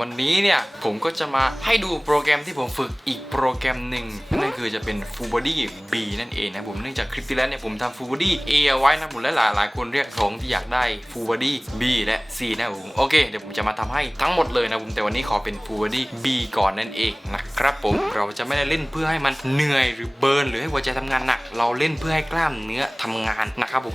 วันนี้เนี่ยผมก็จะมาให้ดูโปรแกรมที่ผมฝึกอีกโปรแกรมหนึ่งนั่นคือจะเป็น Full Body B นั่นเองนะผมเนื่องจากคลิปที่แล้วเนี่ยผมทำ Full Body A เอาไว้นะผมและหลายหลายคนเรียกร้องที่อยากได้ Full Body B และ C นะผมโอเคเดี๋ยวผมจะมาทำให้ทั้งหมดเลยนะผมแต่วันนี้ขอเป็น Full Body B ก่อนนั่นเองนะครับผมเราจะไม่ได้เล่นเพื่อให้มันเหนื่อยหรือเบิร์นหรือให้หัวใจทำงานหนัก เราเล่นเพื่อให้กล้ามเนื้อทำงานนะครับผม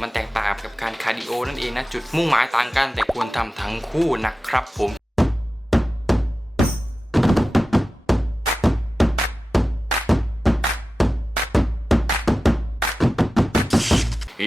มันแตกต่างกับการคาร์ดิโอนั่นเองนะจุดมุ่งหมายต่างกันแต่ควรทำทั้งคู่นะครับผม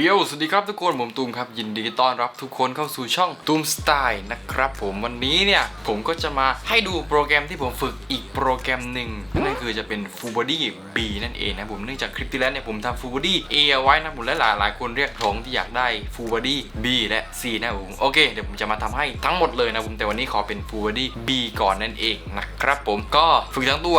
โยสวัสดีครับทุกคนผมตูมครับ ยินดีต้อนรับทุกคนเข้าสู่ช่องตูมสไตล์นะครับผมวันนี้เนี่ยผมก็จะมาให้ดูโปรแกรมที่ผมฝึกอีกโปรแกรมหนึ่งนั่นคือจะเป็น Full Body B นั่นเองนะผมเนื่องจากคลิปที่แล้วเนี่ยผมทำ Full Body A เอาไว้นะผมและหลายหลายคนเรียกร้องที่อยากได้ Full Body B และ C นะผมโอเคเดี๋ยวผมจะมาทำให้ทั้งหมดเลยนะผมแต่วันนี้ขอเป็น Full Body B ก่อนนั่นเองนะครับผมก็ฝึกทั้งตัว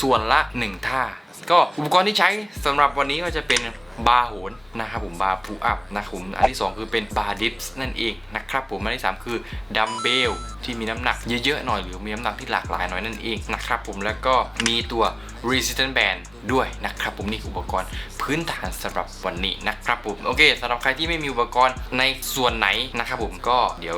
ส่วนละหนึ่งท่า ก็อุปกรณ์ที่ใช้สำหรับวันนี้ก็จะเป็นบาร์โหนนะครับผมบาร์พูอัพนะครับผมอันที่ 2 คือเป็นบาร์ดิฟส์นั่นเองนะครับผมอันที่ 3 คือดัมเบลที่มีน้ำหนักเยอะๆหน่อยหรือมีน้ำหนักที่หลากหลายหน่อยนั่นเองนะครับผมแล้วก็มีตัว resistant band ด้วยนะครับผมนี่คืออุปกรณ์พื้นฐานสำหรับวันนี้นะครับผมโอเคสำหรับใครที่ไม่มีอุปกรณ์ในส่วนไหนนะครับผมก็เดี๋ยว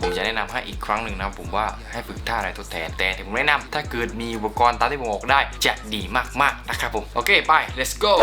ผมจะแนะนำให้อีกครั้งหนึ่งนะผมว่าให้ฝึกท่าอะไรทดแทนแต่ผมแนะนำถ้าเกิดมีอุปกรณ์ตามที่ผมบอกได้จะดีมากๆนะครับผมโอเคไป let's go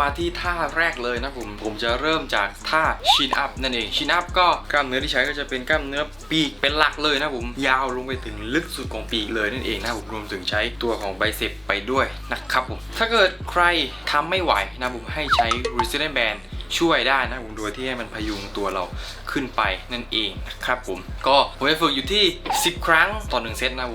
มาที่ท่าแรกเลยนะผม ผมจะเริ่มจากท่าชินอัพนั่นเอง ชินอัพก็กล้ามเนื้อที่ใช้ก็จะเป็นกล้ามเนื้อปีกเป็นหลักเลยนะผม ยาวลงไปถึงลึกสุดของปีกเลยนั่นเองนะผมรวมถึงใช้ตัวของไบเซปไปด้วยนะครับผม ถ้าเกิดใครทำไม่ไหวนะผมให้ใช้ resistance band ช่วยได้นะผมโดยที่ให้มันพยุงตัวเราขึ้นไปนั่นเองนะครับผม ก็ผมจะฝึกอยู่ที่ 10 ครั้งต่อ 1 เซตนะผ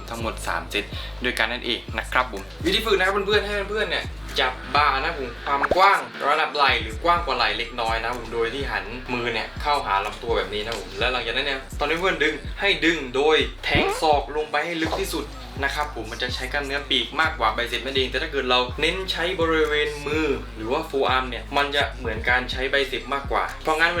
มทั้งหมด 3 เซตด้วยกันนั่นเองนะครับผมวิธีฝึกนะครับเพื่อนๆให้เพื่อนๆเนี่ย จับบาร์นะผมความกว้างระดับไหล่หรือกว้างกว่าไหล่เล็กน้อยนะผมโดยที่หันมือเนี่ยเข้าหาลำตัวแบบนี้นะผมแล้วหลังจากนั้นเนี่ยตอนนี้เพื่อนดึงให้ดึงโดยแทงศอกลงไปให้ลึกที่สุดนะครับผมมันจะใช้กล้ามเนื้อปีกมากกว่าไบเซ็ปนั่นเองแต่ถ้าเกิดเราเน้นใช้บริเวณมือ หรือว่าโฟอาร์มเนี่ยมันจะเหมือนการใช้ไบเซ็ปมากกว่า เพราะงั้นเว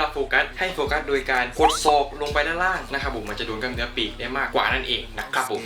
ลาโฟกัสให้โฟกัสโดยการกดศอกลงไปด้านล่างนะครับผมมันจะโดนกล้ามเนื้อปีกได้มากกว่านั่นเองนะครับผม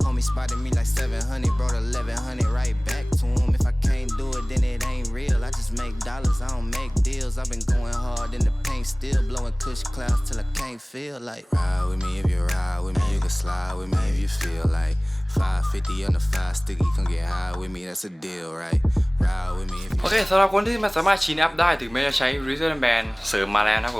Homie spotted me like 700, brought 1100 right back to him. If I can't do it, then it ain't real. I just make dollars, I don't make deals. I've been going hard in the paint, still blowing kush clouds till I can't feel like. Ride with me if you ride with me, you can slide with me if you feel like. 550 on the five sticky, come get high with me, that's a deal, right? Ride with me โอเคสำหรับคนที่มันสามารถชินอัพได้ถึงแม้จะใช้ resistance band เสริมมาแล้วนะผ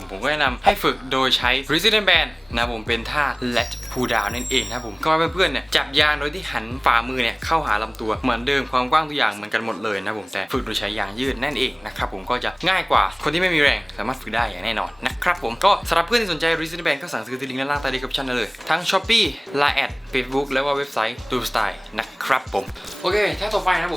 ม ผมก็แนะนำให้ฝึกโดยใช้ resistance band นะผมเป็นท่า lat pull down นั่นเองนะผม ก็ให้เพื่อนๆเนี่ยจับยางโดยที่หันฝ่ามือเนี่ยเข้าหาลำตัวเหมือนเดิมความกว้างทุกอย่างเหมือนกันหมดเลยนะผมแต่ฝึกโดยใช้ยางยืดนั่นเองนะครับผมก็จะง่ายกว่าคนที่ไม่มีแรงสามารถฝึกได้อย่างแน่นอนนะครับผมก็สำหรับเพื่อนที่สนใจ resistance band ก็สั่งซื้อที่ลิงก์ด้านล่างใต้ดีคริปชั่นได้เลยทั้ง Shopee Line Facebook และว่าเว็บไซต์ดูสไตล์นะครับผม โอเคท่าต่อไปนะผ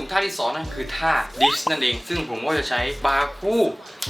มท่าที่สองนั่นคือท่าดิสนั่นเอง ซึ่งผมก็จะใช้บาคู่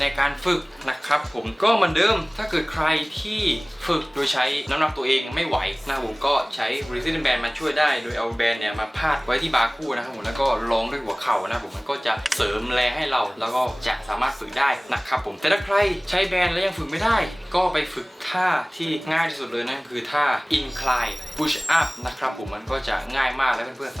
ในการฝึกนะครับผมก็เหมือนเดิมถ้าเกิดใครที่ ฝึกโดยใช้น้ำหนักตัวเองไม่ไหวนะครับผมก็ใช้ resistance band มาช่วยได้ โดยเอาแบนเนี่ยมาพาดไว้ที่บาร์คู่นะครับผมแล้วก็รองด้วยหัวเข่านะครับผมมันก็จะเสริมแรงให้เรา แล้วก็จะสามารถฝึกได้นะครับผมแต่ถ้าใครใช้แบนแล้วยังฝึกไม่ได้ ก็ไปฝึกท่าที่ง่ายที่สุดเลยนั่นคือท่า incline push up นะครับผมมันก็จะง่ายมากและเพื่อนๆส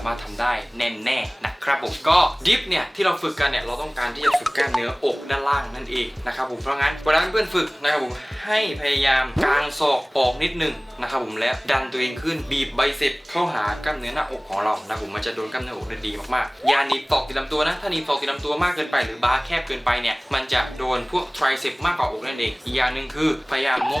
ามารถทำได้แน่ๆนะครับผมก็ดิฟเนี่ยที่เราฝึกกันเนี่ยเราต้องการที่จะฝึกกล้ามเนื้ออกด้านล่างนั่นเองนะครับผมเพราะงั้นเวลาเพื่อนๆฝึกนะครับผมให้พยายามกางศอกออกนิดหนึงนะครับผมแล้วดันตัวเองขึ้นบีบไบเซ็ปเข้าหากล้ามเนื้อหน้าอกของเรานะครับผมมันจะโดนกล้ามเนื้ออกได้ดีมากๆยาหนีบตอกติดลำตัวนะถ้าหนีบตอกติดลำตัวมากเกินไปหรือบาร์แคบเกินไปเนี่ยมันจะโดนพวกไทรเซปมากกว่าอกนั่นเองอีกอย่างหนึ่งคือพยายามโน้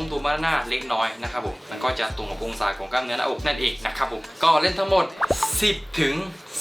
มตัวมาหน้าเล็กน้อยนะครับผมมันก็จะตรงกับองศาของกล้ามเนื้อหน้าอกนั่นเองนะครับผมก็เล่นทั้งหมด 10 ถึง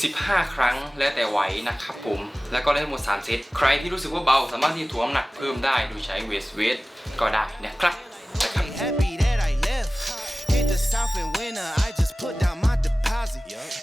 15 ครั้งแล้วแต่ไหวนะครับผมแล้วก็เล่นทั้งหมด 3 เซตใครที่รู้สึกว่าเบาสามารถที่ถ่วงน้ำหนักเพิ่มได้โดยใช้เวสเวทก็ได้นะครับ in winter, I just put down my deposit.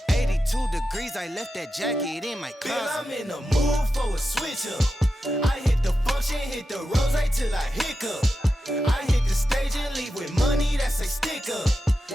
82 degrees, I left that jacket in my Girl, closet. I'm in the mood for a switch up. I hit the function, hit the rose till I hiccup. I hit the stage and leave with money that's a stick up.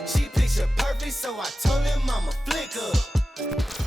She picture perfect, so I told him I'm a flick up.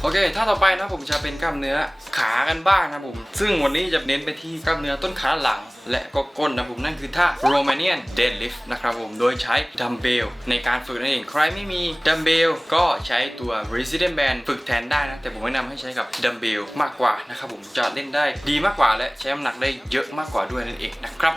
โอเค ถ้าต่อไปนะผมจะเป็นกล้ามเนื้อขากันบ้างนะผม ซึ่งวันนี้จะเน้นไปที่กล้ามเนื้อต้นขาหลัง และก็ก้นนะผมนั่นคือท่า Romanian deadlift นะครับผม โดยใช้ดัมเบลในการฝึกนั่นเอง ใครไม่มีดัมเบลก็ใช้ตัว resistance band ฝึกแทนได้นะ แต่ผมแนะนำให้ใช้กับดัมเบลมากกว่านะครับผมจะเล่นได้ดีมากกว่าและใช้น้ำหนักได้เยอะมากกว่าด้วยนั่นเองนะครับ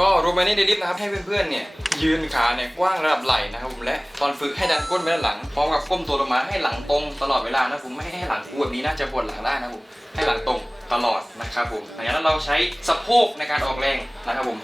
ก็โรมานี่เดลิฟนะครับให้เพื่อนๆเนี่ยยืนขาเนี่ยกว้างระดับไหล่นะครับผมและตอนฝึกให้ดันก้นไปด้านหลังพร้อมกับก้มตัวลงมาให้หลังตรงตลอดเวลานะผมไม่ให้หลังกูแบบนี้น่าจะปวดหลังได้นะผมให้หลังตรงตลอดนะครับผมหลังจากนั้นเราใช้สะโพกในการออกแรงนะครับผม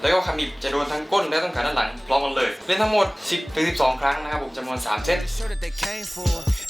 แล้วก็ขมิบจะโดนทั้งก้นและทั้งขาด้านหลังพร้อมกันเลยเล่นทั้งหมด 10ถึง12 ครั้งนะครับผมจำนวน 3 เซต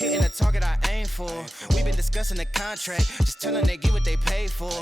Hitting the target I aim for. We've been discussing the contract, just tell them they get what they paid for.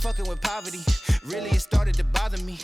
Fucking with poverty, really it started to bother me.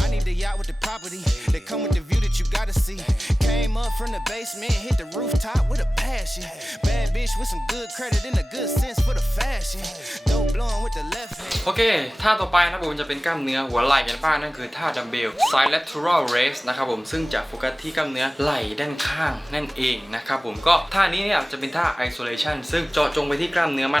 I need the yacht with the property, that come with the view that you gotta see. Came up from the basement, hit the rooftop with a passion. Bad bitch with some good credit and a good sense for the fashion. Dope blowing with the left hand. โอเคท่าต่อไปนะครับผมจะเป็นกล้ามเนื้อหัวไหล่กันบ้างนั่นคือท่าดัมเบล side lateral raise นะครับผมซึ่งจะโฟกัสที่กล้ามเนื้อไหล่ด้านข้างนั่นเองนะครับผมก็ท่านี้เนี่ยจะเป็นท่า isolation ซึ่งเจาะจงไปที่กล้ามเนื้อมั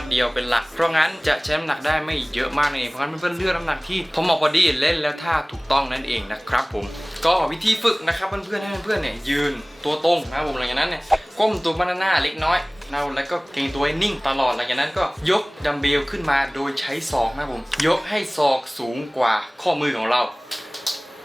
ดเดียวเป็นหลัก เพราะงั้นจะใช้น้ำหนักได้ไม่เยอะมากนั่นองเพราะงั้นเพื่อนๆเลือกน้ำหนักที่พอเหมาะพอดีเล่นแล้วท่าถูกต้องนั่นเองนะครับผมก็วิธีฝึกนะครับเพื่อนๆให้เพื่อนๆเนี่ยยืนตัวตรงนะครับผมหลังจากนั้นเนี่ยก้มตัวมาด้านหน้าเล็กน้อยนะแล้วก็เกรงตัวให้นิ่งตลอดหลังจากนั้นก็ยกดัมเบลขึ้นมาโดยใช้ศอกนะครับผม ยกให้ศอกสูงกว่าข้อมือของเรา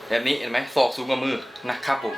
แบบนี้เห็นไหมศอกสูงกว่ามือนะครับผม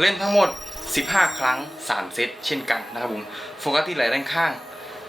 เล่นทั้งหมด 15 ครั้ง 3 เซตเช่นกันนะครับผม โฟกัสที่ไหล่ด้านข้าง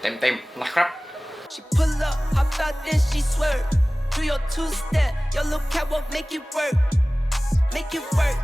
เต็มๆนะครับ She pull up, hop out, then she swerve. Do your two step, your little catwalk, make it work. Make it work,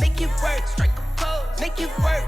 make it work, strike a pose. Make it work,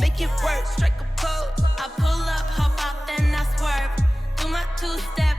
make it work, strike a pose. I pull up, hop out, then I swerve. Do my two step.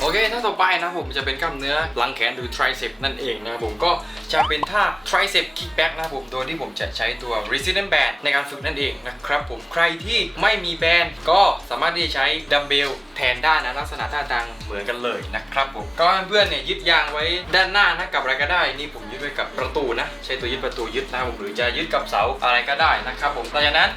โอเคท่าต่อไปนะครับผมจะเป็นกล้ามเนื้อหลังแขนหรือ tricep นั่นเองนะครับผมก็จะเป็นท่า tricep kickback นะครับผมโดยที่ผมจะใช้ตัว resistance band ในการฝึกนั่นเองนะครับผมใครที่ไม่มีแบนก็สามารถที่จะใช้ดัมเบล แทนได้นะลักษณะท่าทางเหมือนกันเลยนะครับผมก็เพื่อนเนี่ยยึดยางไว้ด้านหน้านะกับอะไรก็ได้ นี่ผมยึดไว้กับประตูนะ ใช้ตัวยึดประตูยึดนะผมหรือจะยึดกับเสาอะไรก็ได้นะครับผมหลังจากนั้น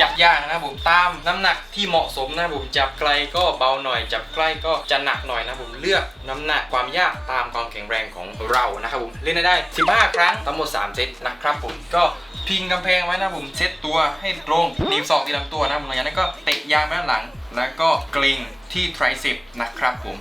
จับยางนะผมตามน้ำหนักที่เหมาะสมนะผมจับไกลก็เบาหน่อย จับใกล้ก็จะหนักหน่อยนะผมเลือกน้ำหนักความยากตามความแข็งแรงของเรานะครับผมเล่นได้ 15 ครั้งทั้งหมด 3 เซตนะครับผมก็พิงกำแพงไว้นะผมเซตตัวให้ตรงหนีบศอกทีลำตัวนะครับหลังจากนั้นก็เตะยางไปด้านหลัง แล้วก็เกรง ที่ไตรเซปนะครับผม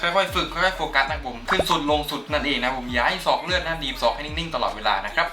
ค่อยๆฝึกค่อยๆโฟกัสนะผมขึ้นสุดลงสุดนั่นเองนะผมย้ายศอกเลือดนะดีบศอกให้นิ่งๆตลอดเวลานะครับ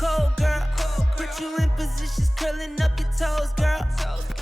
on.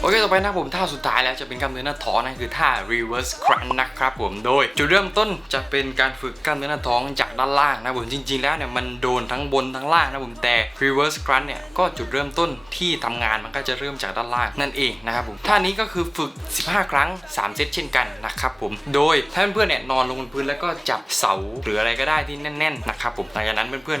โอเค ต่อไปนะผมท่าสุดท้ายแล้วจะเป็นกล้ามเนื้อหน้าท้องนั่นคือท่า reverse crunch นะครับผมโดย จุดเริ่มต้นจะเป็นการฝึกกล้ามเนื้อหน้าท้องจากด้านล่างนะผมจริง ๆ แล้วเนี่ยมันโดนทั้งบนทั้งล่างนะผมแต่ reverse crunch เนี่ยก็จุดเริ่มต้นที่ทำงานมันก็จะเริ่มจากด้านล่างนั่นเองนะครับผมท่านี้ก็คือฝึก 15 ครั้ง 3 เซตเช่นกันนะครับผมโดยถ้าเพื่อนๆเนี่ยนอนลงบนพื้นแล้วก็จับเสาหรืออะไรก็ได้ที่แน่น ๆ นะครับผมหลังจากนั้นเพื่อน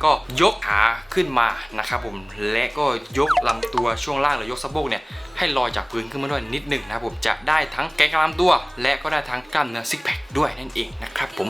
ๆก็ยกขาขึ้นมานะครับผมและและก็ยกลำตัวช่วงล่างหรือยกสะโพกเนี่ยให้ลอยจากพื้นขึ้นมาด้วยนิดหนึ่งนะครับผมจะได้ทั้งแกนกลามตัว และก็ได้ทั้งกล้ามเนื้อซิกแพคด้วยนั่นเองนะครับผม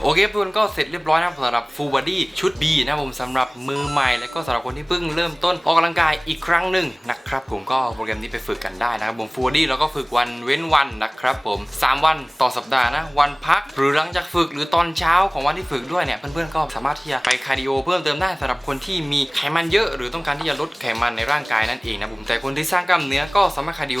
เคเพื่อนก็เสร็จเรียบร้อยนะสำหรับ Full Body ชุด B นะผมสำหรับมือใหม่และก็สำหรับคนที่เพิ่งเริ่มต้นออกกำลังกายอีกครั้งหนึ่งนะครับผมก็โปรแกรมนี้ไปฝึกกันได้นะครับผม Full Body แล้วก็ฝึกวันเว้นวันนะครับผม 3 วันต่อสัปดาห์นะ วันพักหรือหลังจากฝึกหรือตอนเช้าของวันที่ฝึกด้วยเนี่ยเพื่อนๆก็สามารถที่จะไปคาร์ดิโอเพิ่มเติมได้สำหรับคนที่มีไขมันเยอะ หรือต้องการที่จะลดไขมันในร่างกายนั่นเองนะผมแต่คนที่สร้างกล้ามเนื้อก็สามารถคาร์ดิโอ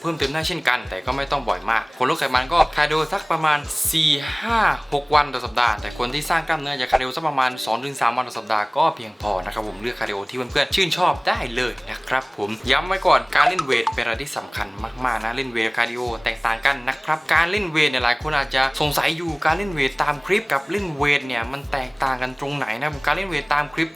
เพิ่มเติมได้เช่นกัน แต่ก็ไม่ต้องบ่อยมาก คนลดไขมันก็คาร์ดิโอสักประมาณ 4 5 6 วันต่อสัปดาห์แต่คนที่สร้างกล้ามเนื้ออยากคาร์ดิโอสักประมาณ 2-3 วันต่อสัปดาห์ก็เพียงพอนะครับผมเลือกคาร์ดิโอที่เพื่อนๆชื่นชอบได้เลยนะครับผมย้ำไว้ก่อนการเล่นเวทเป็นอะไรที่สำคัญมากๆนะเล่นเวทคาร์ดิโอแตกต่างกันนะครับการเล่นเวทเนี่ยหลายคนอาจจะสงสัยอยู่การเล่นเวทตามคลิปกับเล่นเวทเนี่ยมันแตกต่างกันตรงไหนนะการเล่นเวทตามคลิป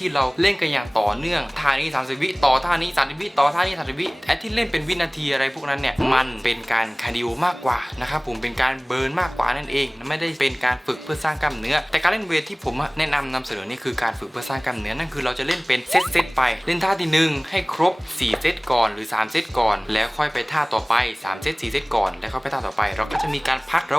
ที่เราเล่นกันอย่างต่อเนื่องท่านี้30วิต่อท่านี้30วิต่อท่านี้30วิไอ้ที่เล่นเป็นวินาทีอะไรพวกนั้นเนี่ยมันเป็นการคาร์ดิโอมากกว่านะครับผมเป็นการเบิร์นมากกว่านั่นเอง ไม่ได้เป็นการฝึกเพื่อสร้างกล้ามเนื้อแต่การเล่นเวทที่ผมแนะนำนำเสนอนี่คือการฝึกเพื่อสร้างกล้ามเนื้อนั่นคือเราจะเล่นเป็นเซตเซตๆไป เล่นท่าที่หนึ่งให้ครบ 4 เซตก่อนหรือ 3 เซตก่อน แล้วค่อยไปท่าต่อไป 3 เซต4เซตก่อน แล้วค่อยไปท่าต่อไป เราก็จะมีการพักร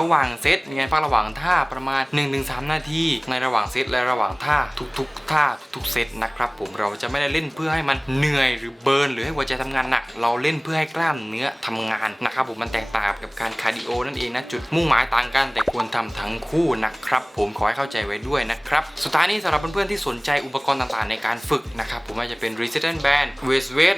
ะหว่างเซตมีการพักระหว่างท่าประมาณ 1-3 นาทีในระหว่างเซตและระหว่างท่าทุกๆท่าทุกเซตนะครับผมเราจะไม่ได้เล่นเพื่อให้มันเหนื่อยหรือเบิร์นหรือให้หัวใจทำงานหนัก เราเล่นเพื่อให้กล้ามเนื้อทำงานนะครับผมมันแตกต่างกับการคาร์ดิโอนั่นเองนะจุดมุ่งหมายต่างกันแต่ควรทำทั้งคู่นะครับผมขอให้เข้าใจไว้ด้วยนะครับ สุดท้ายนี้สำหรับเพื่อนๆที่สนใจอุปกรณ์ต่างๆ ในการฝึกนะครับผมว่าจะเป็น resistance band waist weight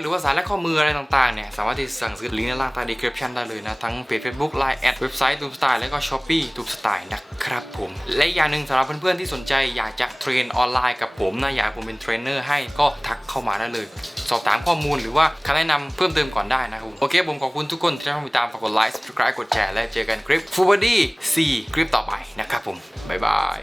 หรือว่าสายและข้อมืออะไรต่างๆเนี่ยสามารถที่สั่งซื้อลิงก์ด้านล่างใต้ description ได้เลยนะ ทั้งเพจ Facebook Line แอดเว็บไซต์ตูมสไตล์แล้วก็ Shopee ตูมสไตล์นะครับผมและอย่างหนึ่งสำหรับเพื่อนๆที่สนใจอยากจะเทรนออนไลน์กับผมนะอยากให้ผมเป็นเทรนเนอร์ให้ก็ทักเข้ามาได้เลย สอบถามข้อมูลหรือว่าคำแนะนำเพิ่มเติมก่อนได้นะครับโอเค ผมขอบคุณทุกคนที่ติดตามฝากกดไลค์ subscribe กดแชร์และเจอกันคลิป Full Body 4 คลิปต่อไปนะครับผมบ๊ายบาย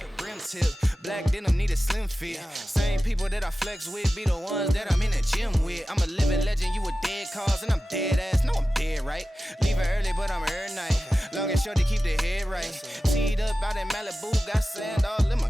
tip, black denim need a slim fit. Same people that I flex with be the ones that I'm in the gym with. I'm a living legend, you a dead cause, and I'm dead ass. No, I'm dead, right? Leaving early, but I'm here night. Long and short to keep the head right. Teed up out in Malibu, got sand all